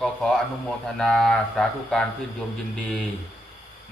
ก็ขออนุโมทนาสาธุการชื่นชมยินดี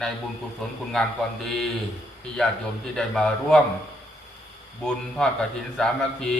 ในบุญกุศลคุณงามความดี ที่ญาติโยมที่ได้มาร่วม บุญทอดกฐินสามัคคี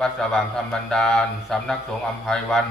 วัดสว่างธรรมบันดาล สำนักสงฆ์อัมภัยวัน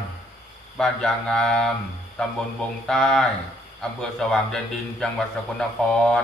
บ้านยางงาม ตำบลบงใต้อำเภอสว่างแดนดิน จังหวัดสกลนคร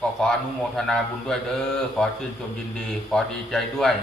ก็ขออนุโมทนาบุญด้วยเด้อ ขอชื่นชมยินดี ขอดีใจด้วย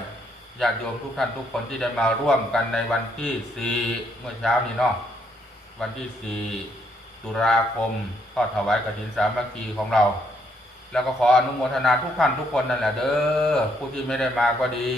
ญาติโยมทุกท่านทุกคนที่ได้มาร่วมกันในวันที่สี่เมื่อเช้านี้เนาะวันที่สี่ตุลาคมทอดถวายกฐินสามัคคีของเรา แล้วก็ขออนุโมทนาทุกท่านทุกคนนั่นแหละเด้อผู้ที่ไม่ได้มาก็ดี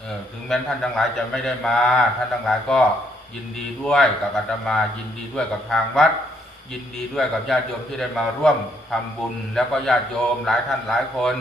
เออถึงแม้ท่านทั้งหลายจะไม่ได้มา ท่านทั้งหลายก็ยินดีด้วยกับอาตมายินดีด้วยกับทางวัด ยินดีด้วยกับญาติโยมที่ได้มาร่วมทำบุญ แล้วก็ญาติโยมหลายท่านหลายคน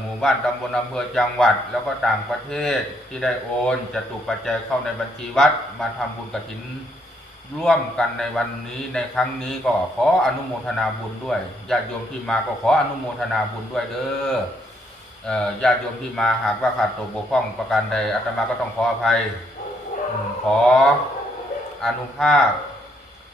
หมู่บ้านตำบลอำเภอจังหวัด แล้วก็ต่างประเทศที่ได้โอนจะถูกปัจจัยเข้าในบัญชีวัด มาทำบุญกฐิน ร่วมกันในวันนี้ในครั้งนี้ก็ขออนุโมทนาบุญด้วยญาติโยมที่มาก็ขออนุโมทนาบุญด้วยเด้อญาติโยมที่มาหากว่าขาดตกบกพร่องประการใดอาตมาก็ต้องขออภัยขออนุภาพ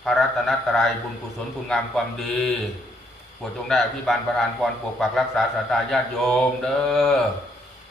พระรัตนตรัยบุญกุศลคุณงามความดี ปรดจงได้อภิบาลประทานพรปกปักรักษาศรัทธาญาติโยมเด้อ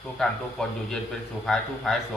ทุกท่านทุกคนอยู่เย็นเป็นสุขหายทุกหายโศ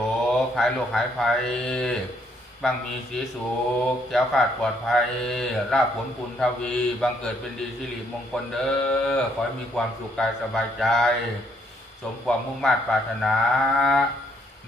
กหายโรคหายภัยบางมีสีสุขแก้วขาดปลอดภัยราบผลปุณทวีบังเกิดเป็นดีสิริมงคลเด้อขอให้มีความสุขกายสบายใจ สมความมุ่งมา่ปรารถนา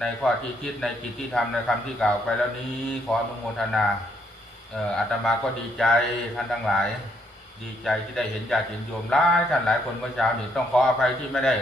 ในข้อที่คิดในกิจที่ทำในคำที่กล่าวไปแล้วนี้ ขออนุโมทนาอออาตมาก็ดีใจท่านทั้งหลาย ดีใจที่ได้เห็นญาติโยมหลายท่านหลายคนเมื่อเช้านี้ต้องขออภัยที่ไม่ได้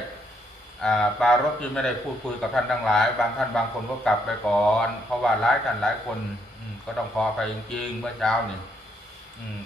ปรารบที่ไม่ได้พูดคุยกับท่านทั้งหลาย บางท่านบางคนก็กลับไปก่อน เพราะว่าหลายท่านหลายคนก็ต้องขอไปจริงๆเมื่อเช้านี่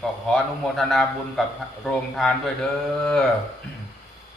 ก็ขออนุโมทนาบุญกับโรงทานด้วยเด้อ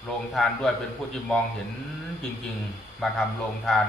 โรงทานด้วยเป็นผู้ที่มองเห็นจริง ๆ มาทำโรงทาน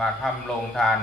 มาทำโรงทาน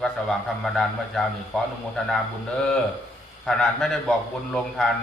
วัดสว่างธรรมดานเมื่อเช้านี่ขออนุโมทนาบุญเด้อขนาดไม่ได้บอกบุญโรงทาน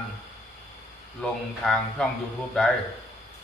ลงทางช่อง YouTube ได้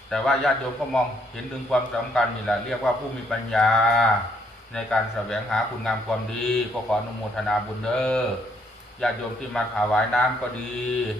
แต่ว่าญาติโยมก็มองเห็นถึงความสำคัญนี่แหละเรียกว่าผู้มีปัญญา ในการแสวงหาคุณงามความดี ก็ขออนุโมทนาบุญเด้อญาติโยมที่มาถวายน้ำก็ดี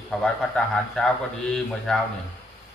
ถวายพระทหารเช้าก็ดีเมื่อเช้านี่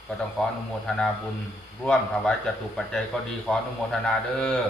ก็ต้องขออนุโมทนาบุญ ร่วมถวายจตุปัจจัยก็ดีขออนุโมทนาเด้อ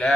และ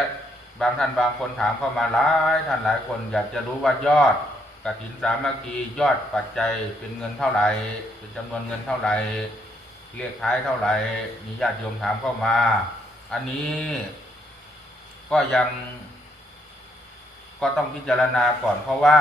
บางท่านบางคนถามเข้ามาหลายท่านหลายคนอยากจะรู้ว่ายอด กฐินสามัคคียอดปัจจัยเป็นเงินเท่าไหร่ เป็นจำนวนเงินเท่าไหร่เรียกท้ายเท่าไหร่ มีญาติโยมถามเข้ามา อันนี้ก็ยังก็ต้องพิจารณาก่อนเพราะว่า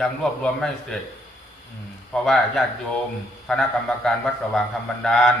ยังรวบรวมไม่เสร็จเพราะว่าญาติโยมคณะกรรมการวัดสว่างธรรมบันดาล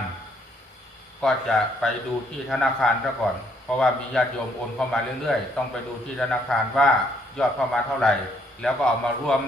ก็จะไปดูที่ธนาคารซะก่อน เพราะว่ามีญาติโยมโอนเข้ามาเรื่อยๆ ต้องไปดูที่ธนาคารว่ายอดเข้ามาเท่าไหร่ แล้วก็เอามารวม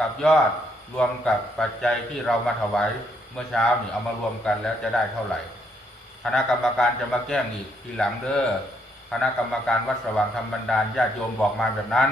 กับยอดรวมกับปัจจัยที่เรามาถวายเมื่อเช้านี่เอามารวมกันแล้วจะได้เท่าไหร่ คณะกรรมการจะมาแจ้งอีกทีหลังเด้อคณะกรรมการวัดสว่างธรรมบันดาลญาติโยมบอกมาแบบนั้น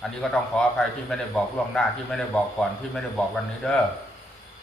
อันนี้ก็ต้องขออภัยที่ไม่ได้บอกล่วงหน้าที่ไม่ได้บอกก่อนที่ไม่ได้บอกวันนี้เด้อ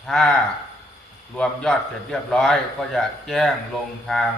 ถ้ารวมยอดเสร็จเรียบร้อย ก็จะแจ้งลงทาง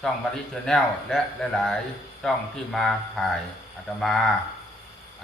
ช่องมาริชแนลและหลาย ๆ ช่องที่มาถ่ายอาตมา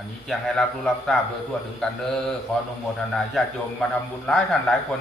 อันนี้แจ้งให้รับรู้รับทราบโดยทั่วถึงกันเด้อขออนุโมทนาญาติโยมมาทำบุญหลายท่านหลายคน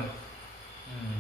อืม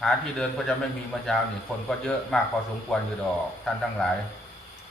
หาที่เดินก็จะไม่มีเมื่อเช้านี่คนก็เยอะมากพอสมควรอยู่ดอกท่านทั้งหลาย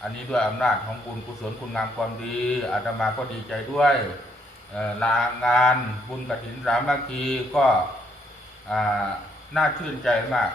อันนี้ด้วยอำนาจของบุญกุศลคุณงามความดีอาตมาก็ดีใจด้วยลางานบุญกฐินสามัคคีก็น่าชื่นใจมาก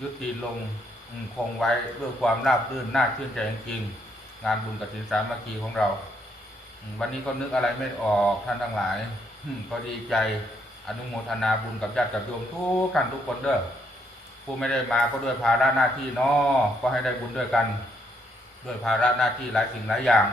ยุติลงคงไว้ด้วยความราบรื่นน่าชื่นใจจริงงานบุญกฐินสามัคคีของเรา วันนี้ก็นึกอะไรไม่ออกท่านทั้งหลายก็ดีใจอนุโมทนาบุญกับญาติกับโยมทุกท่านทุกคนเด้อผู้ไม่ได้มาก็ด้วยภาระหน้าที่เนาะก็ให้ได้บุญด้วยกัน ด้วยภาระหน้าที่หลายสิ่งหลายอย่าง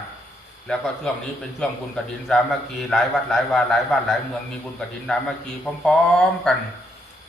แล้วก็ช่วงนี้เป็นช่วงบุญกฐินสามัคคีหลายวัดหลายวาหลายบ้านหลายเมืองมีบุญกฐินสามัคคีพร้อม ๆ กัน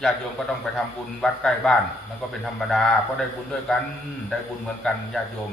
ญาติโยมก็ต้องไปทำบุญวัดใกล้บ้าน มันก็เป็นธรรมดาก็ได้บุญด้วยกัน ได้บุญเหมือนกันญาติโยม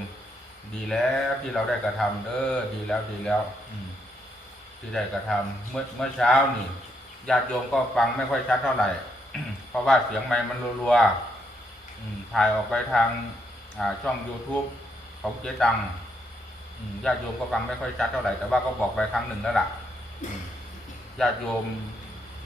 ดีแล้วที่เราได้กระทำเด้อดีแล้วดีแล้ว อืที่ได้กระทำเมื่อเมื่อเช้านี่ญาติโยมก็ฟังไม่ค่อยชัดเท่าไหร่เพราะว่าเสียงไมค์มันรัวๆถ่ายออกไปทางอ่าช่อง YouTube ของเจ๊ตังญาติโยมก็ฟังไม่ค่อยชัดเท่าไหร่แต่ว่าก็บอกไปครั้งหนึ่งแล้วล่ะญาติโยม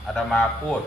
อาตมาพูด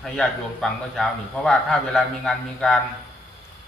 ให้ญาติโยมฟังเมื่อเช้านี่เพราะว่าถ้าเวลามีงานมีการ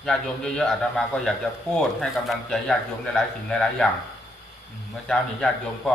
ญาติโยมเยอะๆอาตมาก็อยากจะพูดให้กำลังใจญาติโยมในหลายสิ่งหลายๆอย่างเมื่อเช้านี่ญาติโยมก็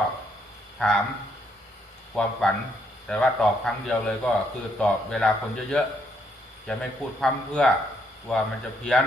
ถามความฝัน แต่ว่าตอบครั้งเดียวเลยก็คือตอบเวลาคนเยอะๆจะไม่พูดพร่ำเพื่อว่ามันจะเพี้ยน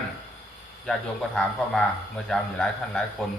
ญาติโยมก็ถามเข้ามา เมื่อเช้านี่หลายท่านหลายคน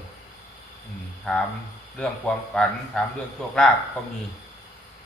อืถามเรื่องความฝัน ถามเรื่องโชคลาภก็มี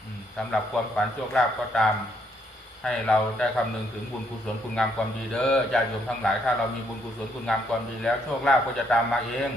อืมสำหรับความฝันโชคลาภก็ตาม ให้เราได้คำนึงถึงบุญกุศลคุณงามความดีเด้อญาติโยมทั้งหลายถ้าเรามีบุญกุศลคุณงามความดีแล้วโชคลาภก็จะตามมาเอง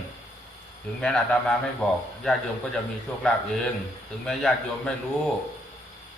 ถึงแม้อาตมาไม่บอกญาติโยมก็จะมีโชคลาภเอง ถึงแม้ญาติโยมไม่รู้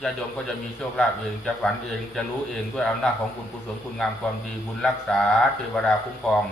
ญาติโยมก็จะมีโชคลาภเองจะฝันเองจะรู้เองด้วยอำนาจของบุญกุศลคุณงามความดีบุญรักษาเทวดาคุ้มครอง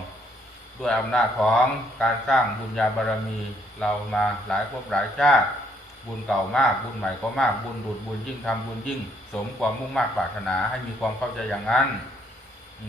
ด้วยอำนาจของการสร้างบุญญาบารมีเรามาหลายภพหลายชาติ บุญเก่ามากบุญใหม่ก็มากบุญดุดบุญยิ่งทำบุญยิ่ง สมความมุ่งมา่ปรารถนาให้มีความเข้าใจอย่างนั้น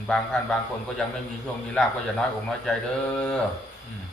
บางท่านบางคนก็ยังไม่มีช่วงมีลาภก็อย่าน้อยอกน้อยใจเด้ออืม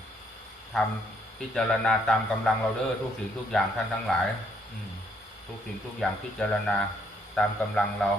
ทำพิจารณาตามกำลังเราเด้อทุกสิ่งทุกอย่างท่านทั้งหลาย อืทุกสิ่งทุกอย่างพิจารณาตามกำลังเรา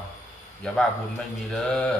อย่าว่าบุญไม่มีเด้อ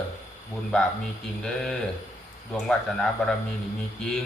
บุญบาปมีจริงเด้อดวงวาสนาบารมีนี่มีจริง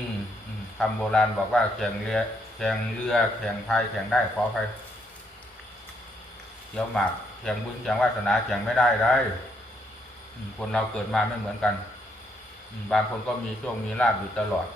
อืมคำโบราณบอกว่าแข่งเรือ แข่งเรือแข่งพายแข่งได้ขออภัยเดี๋ยวหมากแข่งบุญแข่งวาสนาแข่งไม่ได้ได้คนเราเกิดมาไม่เหมือนกันบางคนก็มีโชคมีลาบอยู่ตลอด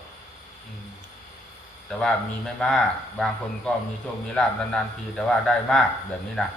แต่ว่ามีไม่มาก บางคนก็มีโชคมีลาบนานๆทีแต่ว่าได้มากแบบนี้นะ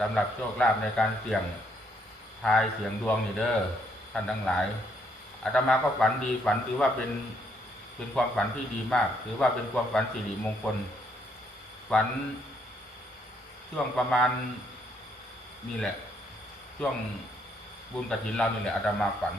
สำหรับโชคลาภในการเสี่ยงทายเสียงดวงนี่เด้อท่านทั้งหลายอาตมาก็ฝันดีฝันถือว่าเป็น เป็นความฝันที่ดีมาก ถือว่าเป็นความฝันสิริมงคล ฝันช่วงประมาณนี่แหละ ช่วงบุญกระถินเรานี่แหละอาตมาฝัน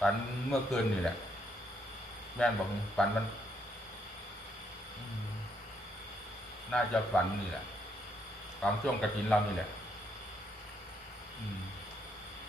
ฝันเมื่อคืนนี่แหละ แม่บอกฝันมันน่าจะฝันนี่แหละฝันช่วงกระถินเรานี่แหละ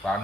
ฝัน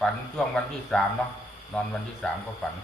ฝันช่วงวันที่สามเนาะนอนวันที่สามก็ฝัน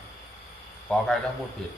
ขอใครถ้าพูดผิด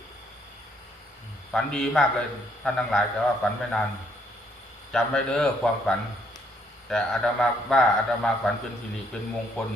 ฝันดีมากเลยท่านทั้งหลาย แต่ว่าฝันไม่นานจำไม่เด้อความฝัน แต่อาตมาว่าอาตมาฝันเป็นสิริเป็นมงคล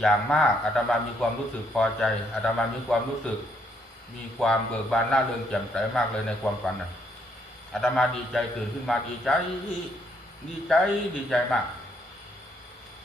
อย่างมากอาตมามีความรู้สึกพอใจอาตมามีความรู้สึก มีความเบิกบานร่าเริงแจ่มใสมากเลยในความฝันนะอาตมาดีใจตื่นขึ้นมาดีใจ ดีใจดีใจมาก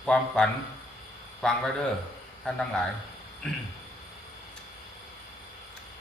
ความฝัน ฟังไว้เด้อท่านทั้งหลาย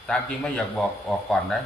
ตามจริงไม่อยากบอกออกก่อนนะ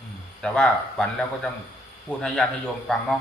อืมแต่ว่าฝันแล้วก็ต้องพูดให้ญาติโยมฟังเนาะ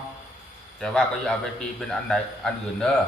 แต่ว่าก็อย่าเอาไปตีเป็นอันใดอันอื่นเด้อ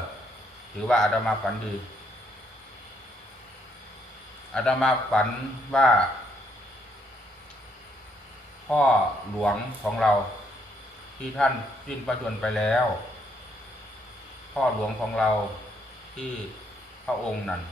ถือว่าอาตมาฝันดีอาตมาฝันว่า พ่อหลวงของเรา ที่ท่านสิ้นพระชนม์ไปแล้ว พ่อหลวงของเราที่พ ระองค์นั้น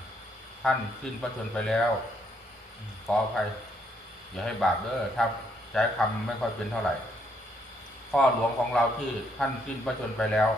ท่านสิ้นพระชนไปแล้ว ขออภัยอย่าให้บาปเด้อถ้าใช้คำไม่ค่อยเป็นเท่าไหร่พ่อหลวงของเราที่ท่านสิ้นพระชนไปแล้ว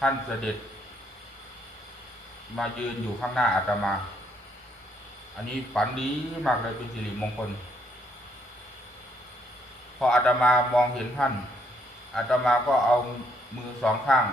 ท่านเสด็จ มายืนอยู่ข้างหน้าอาตมา อันนี้ฝันดีมากเลยเป็นสิริมงคล พออาตมามองเห็นท่าน อาตมาก็เอามือสองข้าง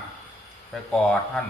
ไปกอดท่าน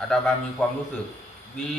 อาตมามีความรู้สึก ดี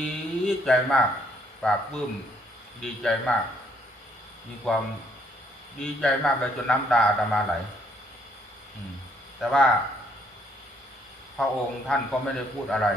ใจมากปราบปลื้ม ดีใจมาก มีความดีใจมากเลยจนน้ำตาอาตมาไหลแต่ว่า พระองค์ท่านก็ไม่ได้พูดอะไร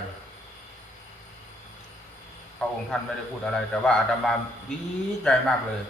พระองค์ท่านไม่ได้พูดอะไร แต่ว่าอาตมาดีใจมากเลย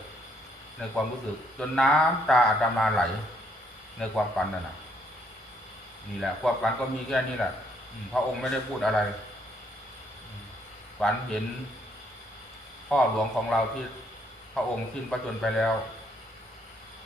ในความรู้สึก จนน้ำตาอาตมาไหล ในความฝันนั่นนะนี่แหละ ความฝันก็มีแค่นี้แหละอืพระองค์ไม่ได้พูดอะไรฝันเห็น พ่อหลวงของเราที่พระองค์สิ้นพระชนไปแล้ว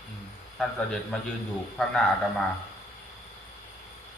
อืท่านเสด็จมายืนอยู่ข้างหน้าอาตมา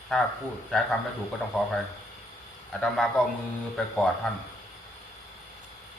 ถ้าพูดใช้คำไม่ถูกก็ต้องขออภัยอาตมาก็เอามือไปกอดท่าน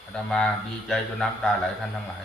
อาตมาดีใจจนน้ำตาไหลท่านทั้งหลาย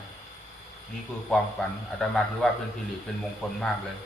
นี่คือความฝันอาตมาถือว่าเป็นสิริเป็นมงคลมากเลย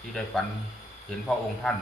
ที่ได้ฝันเห็นพระองค์ท่าน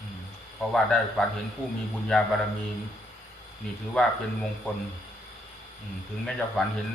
อืมเพราะว่าได้ฝันเห็นผู้มีบุญญาบารมี นี่ถือว่าเป็นมงคล อืม ถึงแม้จะฝันเห็น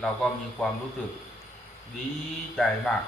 เราก็มีความรู้สึกดีใจมาก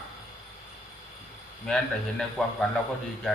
แม้แต่เห็นในความฝันเราก็ดีใจ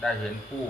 ได้เห็นผู้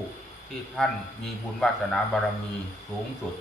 ที่ท่านมีบุญวาสนาบารมีสูงสุด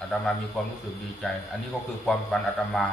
อาตมามีความรู้สึกดีใจ อันนี้ก็คือความฝันอาตมา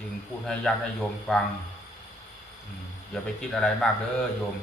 จึงพูดให้ญาติให้โยมฟังอย่าไปคิดอะไรมากเด้อโยม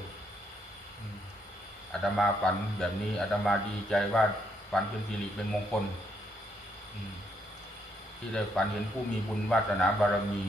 อาตมาฝันแบบนี้อาตมาดีใจว่าฝันเป็นสิริเป็นมงคลที่ได้ฝันเห็นผู้มีบุญวาสนาบารมี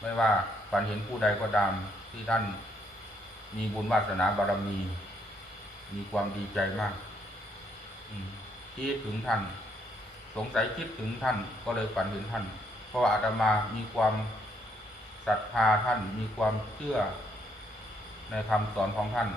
ไม่ว่าฝันเห็นผู้ใดก็ตาม ที่ท่านมีบุญวาสนาบารมี มีความดีใจมาก คิดถึงท่าน สงสัยคิดถึงท่านก็เลยฝันเห็นท่าน เพราะอาตมามีความศรัทธาท่านมีความเชื่อในคำสอนของท่าน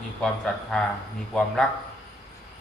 มีความศรัทธา มีความรัก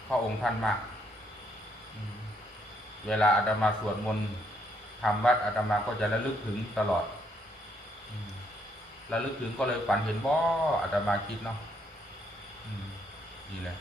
พระองค์ท่านมาก เวลาอาตมาสวดมนต์ทำวัดอาตมาก็จะระลึกถึงตลอด ระลึกถึงก็เลยฝันเห็นบ่อาตมาคิดเนาะอืมนี่แหละ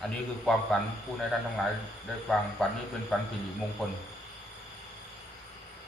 อันนี้คือความฝันผู้ในท่านทั้งหลาย ได้ฟังฝันนี้เป็นฝันสิริมงคล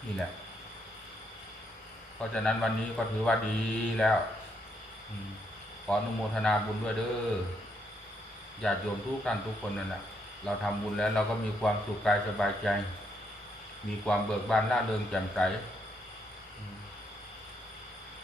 นี่แหละ เพราะฉะนั้นวันนี้ก็ถือว่าดีแล้วอขออนุโมทนาบุญด้วยเด้อญาติโยมทุกท่านทุกคนนั่นแหละเราทำบุญแล้วเราก็มีความสุขกายสบายใจ มีความเบิกบานร่าเริงแจ่มใส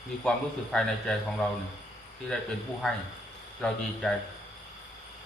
มีความรู้สึกภายในใจของเราเนี่ยที่ได้เป็นผู้ให้ เราดีใจ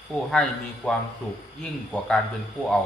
ผู้ให้มีความสุขยิ่งกว่าการเป็นผู้เอา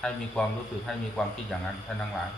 ให้มีความรู้สึกให้มีความคิดอย่างนั้นท่านทั้งหลาย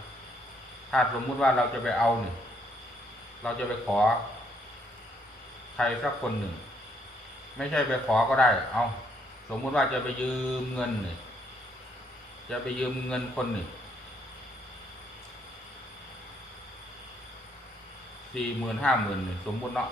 ถ้าสมมุติว่าเราจะไปเอาเนี่ยเราจะไปขอ ใครสักคนหนึ่ง ไม่ใช่ไปขอก็ได้ เอาสมมุติว่าจะไปยืมเงินเนี่ยจะไปยืมเงินคนหนึ่ง สี่หมื่นห้าหมื่นสมมุติเนาะ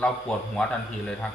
เราปวดหัวทันทีเลยทั้ง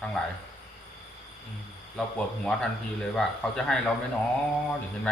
ทั้งหลายเราปวดหัวทันทีเลยว่า เขาจะให้เราไหมเนาะเห็นไหม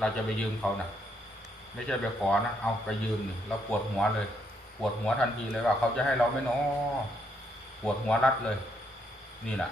เราจะไปยืมเขานะ่ะไม่ใช่ไปขอนะเอาไปยืมนี่เราปวดหัวเลย ปวดหัวทันทีเลยว่า เขาจะให้เราไหมเนาะปวดหัวรัดเลย นี่แหละ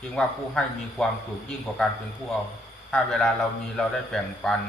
จึงว่าผู้ให้มีความสุขยิ่งกว่าการเป็นผู้เอา ถ้าเวลาเรามีเราได้แบ่งปัน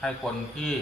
ให้คนที่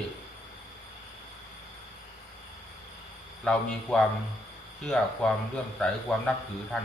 เรามีความเชื่อความเลื่อมใสความนับถือท่าน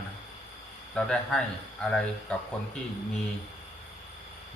เราได้ให้อะไรกับคนที่มี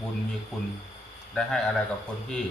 บุญมีคุณ ได้ให้อะไรกับคนที่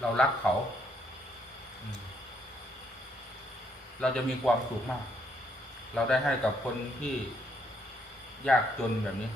เรารักเขา เราจะมีความสุขมาก เราได้ให้กับคนที่ยากจนแบบนี้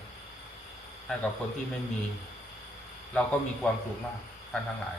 ให้กับคนที่ไม่มี เราก็มีความสุขมากท่านทั้งหลาย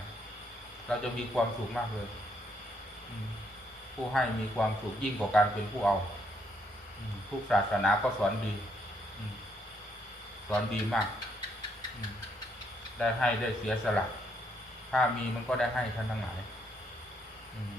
เราจะมีความสุขมากเลย อืม ผู้ให้มีความสุขยิ่งกว่าการเป็นผู้เอาทุกศาสนาก็สอนดีสอนดีมาก ได้ให้ได้เสียสละ ถ้ามีมันก็ได้ให้ท่านทั้งหลาย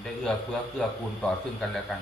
ได้เอื้อเฟื้อเกื้อกูลต่อซึ่งกันและกัน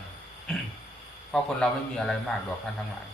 เพราะคนเราไม่มีอะไรมากดอกท่านทั้งหลาย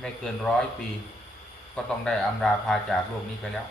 ไม่เกินร้อยปี ก็ต้องได้อำลาพาจากโลกนี้ไปแล้ว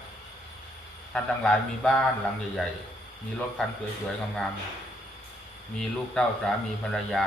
ท่านทั้งหลายมีบ้านหลังใหญ่ ๆ มีรถคันสวยๆงามๆ มีลูกเต้าสามีภรรยา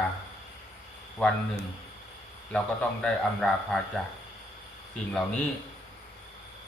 วันหนึ่ง เราก็ต้องได้อำลาพาจากสิ่งเหล่านี้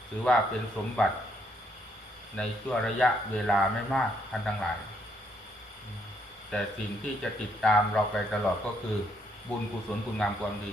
ถือว่าเป็นสมบัติในช่วงระยะเวลาไม่มากท่านทั้งหลาย แต่สิ่งที่จะติดตามเราไปตลอดก็คือบุญกุศลคุณงามความดี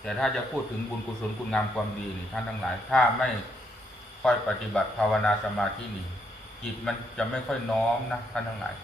แต่ถ้าจะพูดถึงบุญกุศลคุณงามความดีนี่ท่านทั้งหลาย ถ้าไม่ค่อยปฏิบัติภาวนาสมาธินี่จิตมันจะไม่ค่อยน้อมนะท่านทั้งหลาย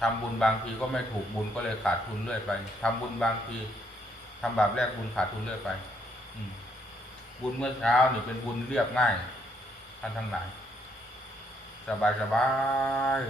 ทำบุญบางทีก็ไม่ถูกบุญก็เลยขาดทุนเรื่อยไปทำบุญบางทีทำบาปแรกบุญขาดทุนเรื่อยไป อืบุญเมื่อเช้านี่เป็นบุญเรียบง่ายท่านทั้งหลายสบายสบาย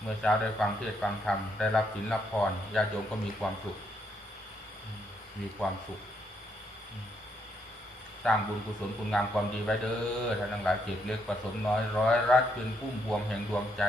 เมื่อเช้าได้ฟังเทศน์ฟังธรรมได้รับศีลรับพรญาติโยมก็มีความสุข มีความสุข สร้างบุญกุศลคุณงามความดีไว้เด้อท่านทั้งหลายเก็บเล็กผสมน้อยร้อยรัดเป็นพุ่มพวงแห่งดวงใจ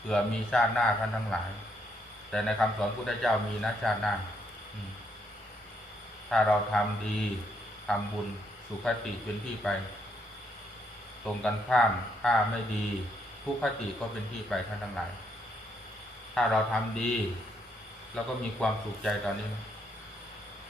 เผื่อมีชาติหน้าท่านทั้งหลาย แต่ในคำสอนพุทธเจ้ามีนะชาติหน้าถ้าเราทำดีทำบุญสุขติเป็นที่ไป ตรงกันข้ามถ้าไม่ดีทุกขติก็เป็นที่ไปท่านทั้งหลาย ถ้าเราทำดีเราก็มีความสุขใจตอนนี้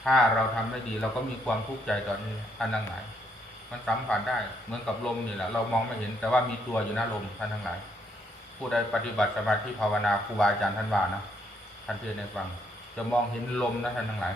ถ้าเราทำไม่ดีเราก็มีความทุกข์ใจตอนนี้ท่านทั้งหลาย มันสัมผัสได้เหมือนกับลมนี่แหละเรามองไม่เห็นแต่ว่ามีตัวอยู่หน้าลมท่านทั้งหลาย ผู้ใดปฏิบัติสมาธิภาวนาครูบาอาจารย์ท่านว่านะท่านเทศน์ให้ฟัง จะมองเห็นลมนะท่านทั้งหลาย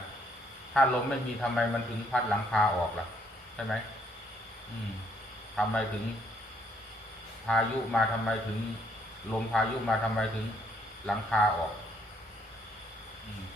ถ้าลมไม่มีทำไมมันถึงพัดหลังคาออกล่ะใช่ไหมอืมทำไมถึง พายุมาทำไมถึง ลมพายุมาทำไมถึงหลังคาออก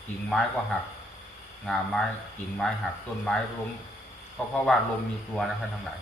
กิ่งไม้ก็หักงาไม้กิ่งไม้หักต้นไม้ล้มก็เพราะว่าลมมีตัวนะท่านทั้งหลาย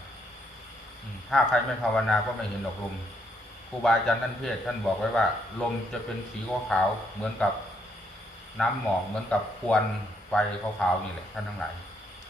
ถ้าใครไม่ภาวนาก็ไม่เห็นดอกลม ครูบาอาจารย์ท่านเทศน์ท่านบอกไว้ว่า ลมจะเป็นสีขาวๆเหมือนกับน้ำหมอกเหมือนกับควันไฟขาวๆนี่แหละท่านทั้งหลาย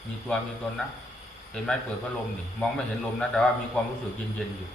มีตัวมีตนนะเห็นไหมเปิดพัดลมนี่มองไม่เห็นลมนะแต่ว่ามีความรู้สึกเย็นๆอยู่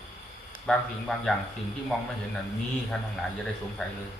บางสิ่งบางอย่างสิ่งที่มองไม่เห็นนั้นมีท่านทั้งหลายอย่าได้สงสัยเลย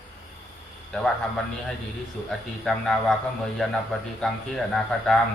แต่ว่าทำวันนี้ให้ดีที่สุดอติตังนาวาขเมยยานาปฏิกังเทอนาคตัง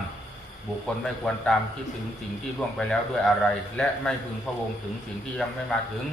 บุคคลไม่ควรตามคิดถึงสิ่งที่ล่วงไปแล้วด้วยอะไร และไม่พึงพะวงถึงสิ่งที่ยังไม่มาถึง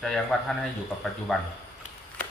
แต่ยังว่าท่านให้อยู่กับปัจจุบัน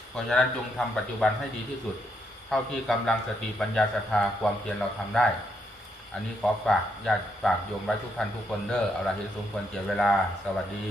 เพราะฉะนั้นจงทำปัจจุบันให้ดีที่สุด เท่าที่กำลังสติปัญญาศรัทธาความเพียรเราทำได้ อันนี้ขอฝากญาติฝากโยมไว้ทุกท่านทุกคนเด้อเอาละเห็นสมควรเกี่ยเวลา สวัสดี